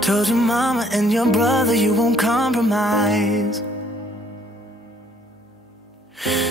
Told your mama and your brother you won't compromise.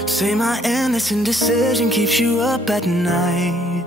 Say my endless indecision keeps you up at night.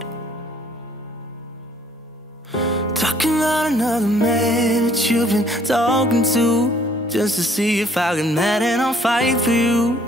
Talking about another man that you've been talking to. Just to see if I get mad and I'll fight for you.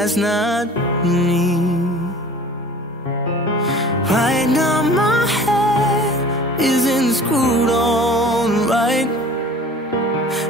That's not me. Right now, my head isn't screwed on right,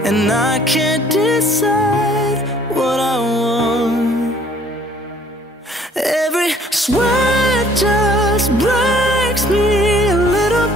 and I can't decide what I want. Every sweat just breaks me a little,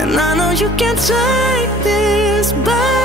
and I know you can't take this back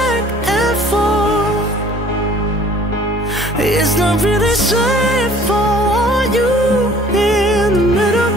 It's not really safe for you in the middle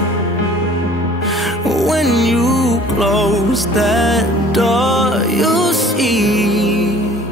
when you close that door. You see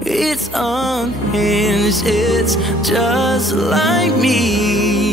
it's unhinged. It's just like me.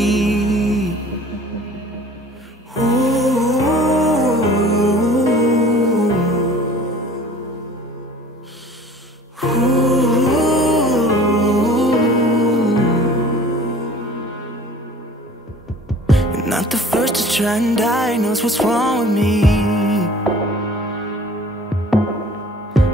Not the first to try and diagnose what's wrong with me.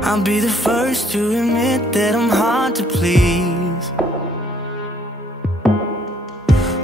I'll be the first to admit that I'm hard to please.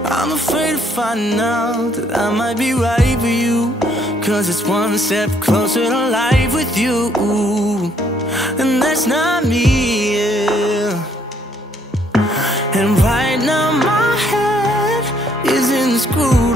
I'm afraid to find out that I might be right for you. Cause it's one step closer to life with you. And that's not me, yeah. And right now my head isn't screwed on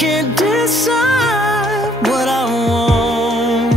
can't decide what I want.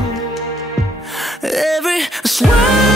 Every sweat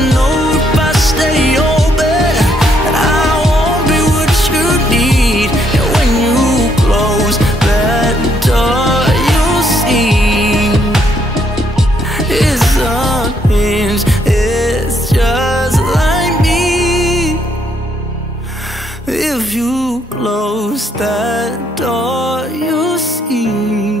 If you close that door, you see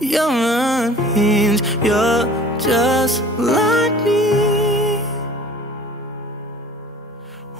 You're unhinged, you're just like me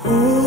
Ooh.